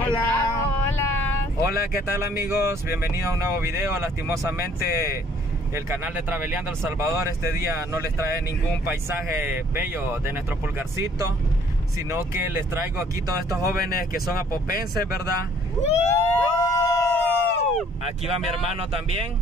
Hola. Hola. Hola, ¿qué tal amigos? Bienvenidos a un nuevo video. Lastimosamente el canal de Traveleando El Salvador este día no les trae ningún paisaje bello de nuestro pulgarcito, sino que les traigo aquí todos estos jóvenes que son apopenses, ¿verdad? Aquí va mi hermano también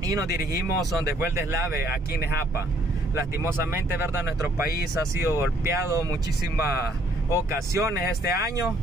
y nos dirigimos donde fue el deslave, aquí en Nejapa. Lastimosamente, ¿verdad? Nuestro país ha sido golpeado muchísimas ocasiones este año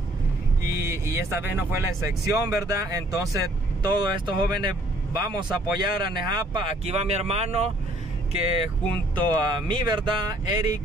y, esta vez no fue la excepción, ¿verdad? Entonces todos estos jóvenes vamos a apoyar a Nejapa. Aquí va mi hermano que junto a mí, ¿verdad? Eric,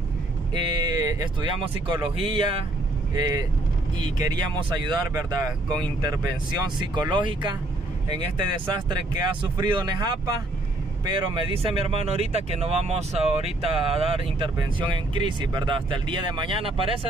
eh, estudiamos psicología eh, y queríamos ayudar, ¿verdad? Con intervención psicológica en este desastre que ha sufrido Nejapa. Pero me dice mi hermano ahorita que no vamos ahorita a dar intervención en crisis, ¿verdad? Hasta el día de mañana, ¿parece,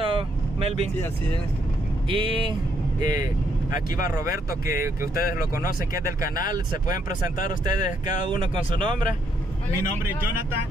Melvin? Sí, así es. Y eh, aquí va Roberto, que, que, ustedes lo conocen, que es del canal. ¿Se pueden presentar ustedes cada uno con su nombre? Hola, Mi nombre chicos. es Jonathan.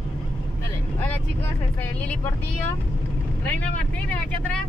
Dale. Hola chicos, soy Lili Portillo. Reina Martínez, aquí atrás.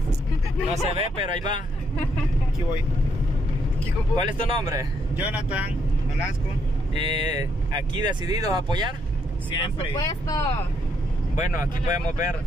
No se ve, pero ahí va. Aquí voy. ¿Cuál es tu nombre? Jonathan Velasco. Eh, ¿Aquí decididos a apoyar? Siempre. Por supuesto. Bueno, aquí Hola, podemos ver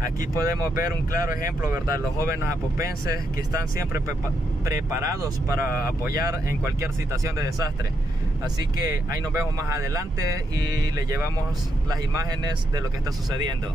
Aquí podemos ver un claro ejemplo, ¿verdad? Los jóvenes apopenses que están siempre pre preparados para apoyar en cualquier situación de desastre. Así que ahí nos vemos más adelante y le llevamos las imágenes de lo que está sucediendo.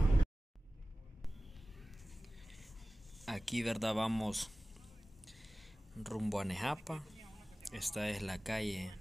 Aquí, ¿verdad? Vamos rumbo a Nejapa. Esta es la calle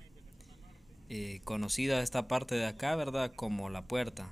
eh, conocida esta parte de acá, ¿verdad? Como la puerta.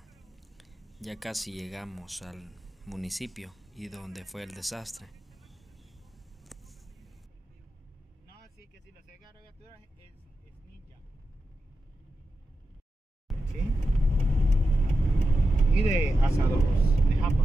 Ya casi llegamos al municipio y donde fue el desastre. No, sí, que si lo sé abreviaturas es, es ninja. ¿Sí? Y de asados de japa.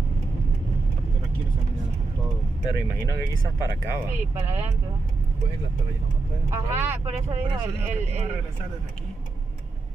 Pero aquí los amigos todo. Pero imagino que quizás para acá va. Sí, para adentro. Pues la pero no puede. Ajá, por eso digo por eso el, digo el, el, a regresar desde aquí.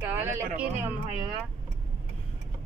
Cabal a la esquina y vamos a ayudar.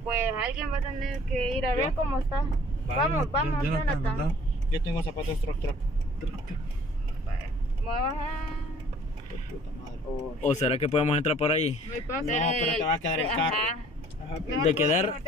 Pues alguien va a tener que ir a ver Yo. cómo está. Vamos, vamos, Jonathan, Jonathan. ¿verdad? Yo tengo zapatos a... Puta madre. ¿O será que podemos entrar por ahí? No. No, pero te va a quedar el carro. Ajá. Ajá, pero- De quedar-.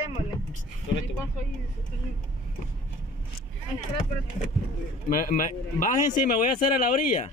Me, me, bájense y me voy a hacer a la orilla.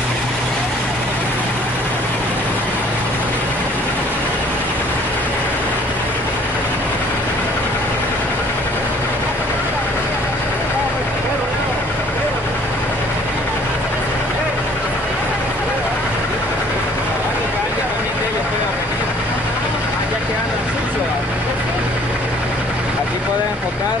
Aquí pueden enfocar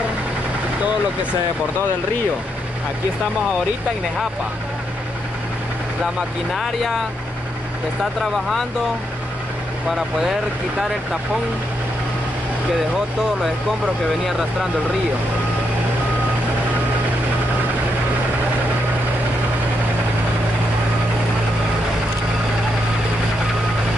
todo lo que se desbordó del río. Aquí estamos ahorita en Nejapa. La maquinaria está trabajando para poder quitar el tapón que dejó todos los escombros que venía arrastrando el río.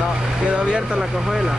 No, quedó abierta la cojuela.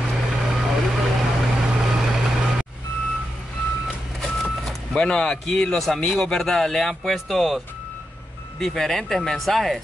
Bueno, aquí los amigos, ¿verdad? Le han puesto diferentes mensajes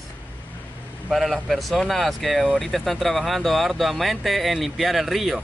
para las personas que ahorita están trabajando arduamente en limpiar el río.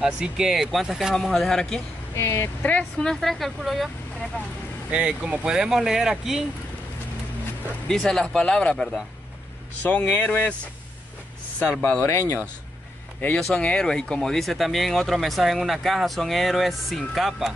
Así que, ¿cuántas cajas vamos a dejar aquí? Eh, tres, unas tres calculo yo. Tres para Eh, como podemos leer aquí, dice las palabras, ¿verdad? Son héroes salvadoreños. Ellos son héroes y como dice también otro mensaje en una caja, son héroes sin capa.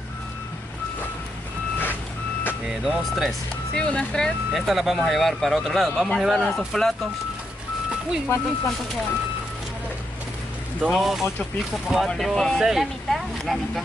Eh, dos, tres. Sí, unas tres. Estas las vamos a llevar para otro lado. Vamos a llevarnos estos platos. Uy, ¿cuántos, cuántos quedan? dos, Ocho por cuatro, seis. La mitad. La mitad.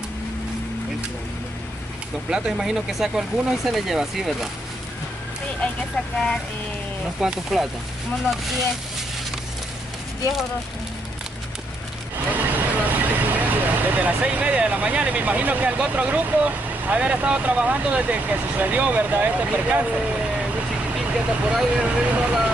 Los platos imagino que saco algunos y se les lleva así, ¿verdad? Sí, hay que sacar eh, ¿Unos cuantos platos? unos 10, 10 o 12. Desde las seis y media de la mañana y me imagino que algún otro grupo haber estado trabajando desde que sucedió, ¿verdad? Este percance. que está por ahí vino a la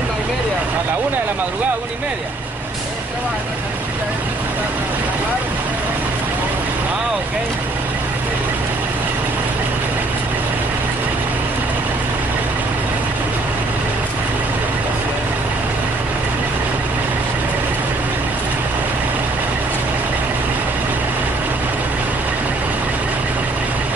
una y media. A la una de la madrugada, una y media. Ah, ok.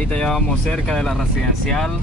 Ahorita ya vamos cerca de la residencial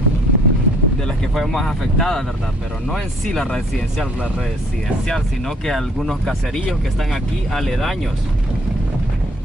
de las que fue más afectada, ¿verdad? Pero no en sí la residencial, la residencial, sino que algunos caserillos que están aquí aledaños.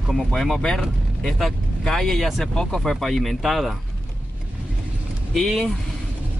Como podemos ver, esta calle ya hace poco fue pavimentada. Y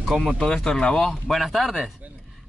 como todo esto es la voz. Buenas tardes.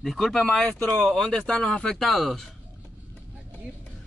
Disculpe maestro, ¿dónde están los afectados?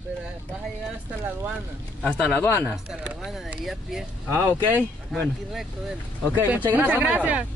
Pero vas a llegar hasta la aduana. Hasta la aduana. Hasta la aduana, de ahí a pie. Ah, ok. Bueno. Aquí recto de él. Ok, muchas gracias. amigo.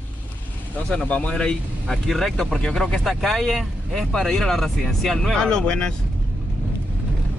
Entonces nos vamos a ir ahí, aquí recto, porque yo creo que esta calle es para ir a la residencial nueva. A lo buenas.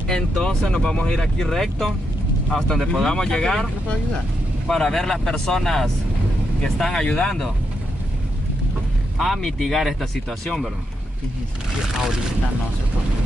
Entonces nos vamos a ir aquí recto, hasta donde podamos llegar, para ver las personas que están ayudando a mitigar esta situación, ¿verdad? Fíjense que ahorita no sé por qué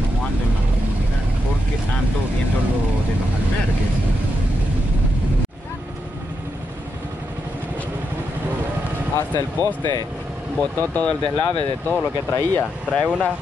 porque ando viendo lo de los albergues. Hasta el poste botó todo el deslave de todo lo que traía. Trae unas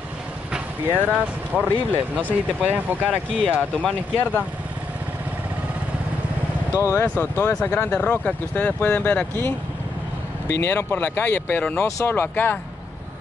piedras horribles. No sé si te puedes enfocar aquí a tu mano izquierda. Todo eso, todas esas grandes rocas que ustedes pueden ver aquí, vinieron por la calle, pero no solo acá.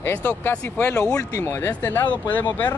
Esto casi fue lo último. De este lado podemos ver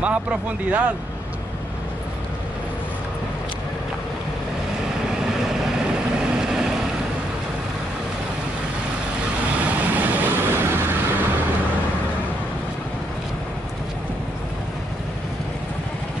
más a profundidad.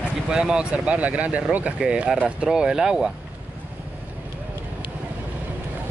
Aquí podemos observar las grandes rocas que arrastró el agua.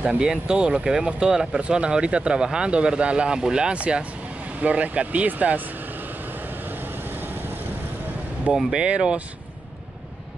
También todo lo que vemos todas las personas ahorita trabajando, ¿verdad? Las ambulancias, los rescatistas, bomberos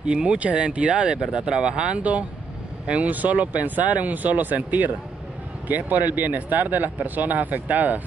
y muchas entidades, ¿verdad? Trabajando en un solo pensar, en un solo sentir, que es por el bienestar de las personas afectadas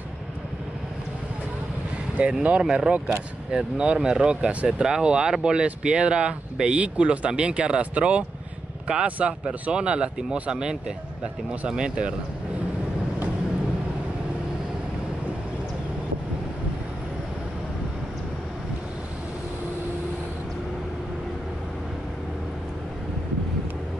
enormes rocas, enormes rocas. Se trajo árboles, piedra, vehículos también que arrastró, casas, personas, lastimosamente, lastimosamente, ¿verdad?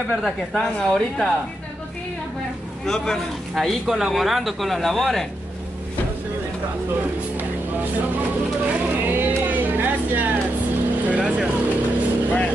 Pero es verdad que están ahorita ahí colaborando con las labores. Gracias. Bueno,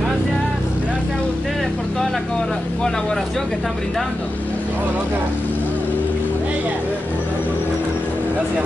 Gracias, gracias a ustedes por toda la co- colaboración que están brindando. Gracias.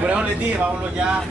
Pero yo les dije, vámonos ya.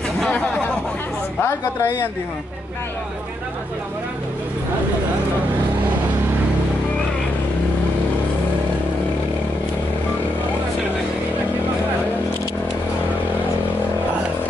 Algo traían, dijo.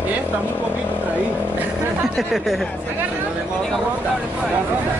Esta muy poquito traí.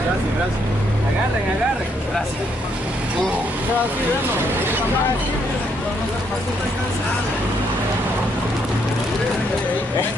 Gracias, gracias. Agarren, agarren. Gracias.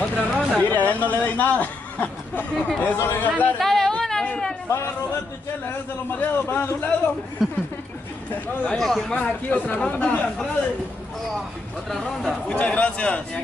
Otra ronda. Mire, a él no le doy nada. Eso le a La mitad de una. Van a robar tu chela, háganse los mareados, van de un lado. Vaya, ¿quién más aquí? Otra ronda. Otra ronda. Muchas gracias. Y.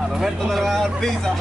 A Roberto le va a dar pizza.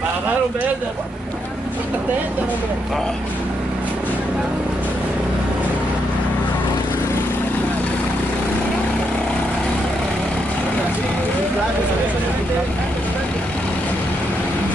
Bajaron verde.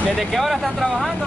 ¿Desde qué hora están trabajando?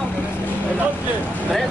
Tres.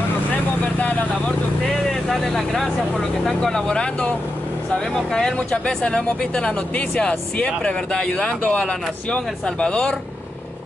Conocemos, ¿verdad?, la labor de ustedes, darles las gracias por lo que están colaborando. Sabemos que a él muchas veces lo hemos visto en las noticias, siempre, ¿verdad?, ayudando a la nación, El Salvador,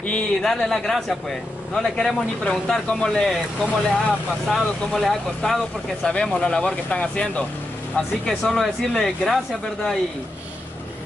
y darle las gracias, pues. No le queremos ni preguntar cómo, le, cómo les ha pasado, cómo les ha costado, porque sabemos la labor que están haciendo. Así que solo decirle gracias, ¿verdad? Y,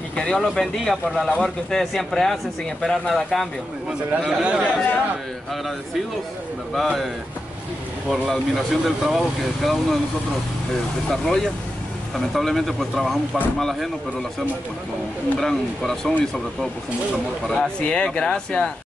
y que Dios los bendiga por la labor que ustedes siempre hacen sin esperar nada a cambio. Muchas gracias. Eh, agradecidos, ¿verdad? Eh, por la admiración del trabajo que cada uno de nosotros eh, desarrolla. Lamentablemente pues trabajamos para el mal ajeno, pero lo hacemos pues, con un gran corazón y sobre todo pues, con mucho amor para Así es, gracias.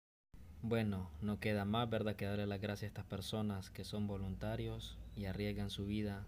Bueno, no queda más, ¿verdad?, que darle las gracias a estas personas que son voluntarios y arriesgan su vida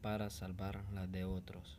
para salvar las de otros.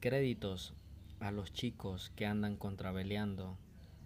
Créditos a los chicos que andan contrabeleando,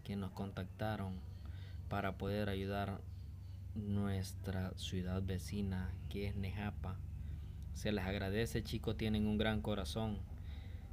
que nos contactaron para poder ayudar nuestra ciudad vecina que es Nejapa. Se les agradece chicos, tienen un gran corazón.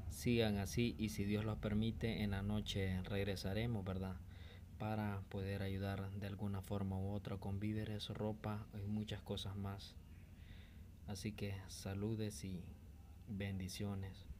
Sigan así y si Dios los permite en la noche regresaremos, ¿verdad? Para poder ayudar de alguna forma u otra con víveres, ropa y muchas cosas más. Así que saludes y bendiciones.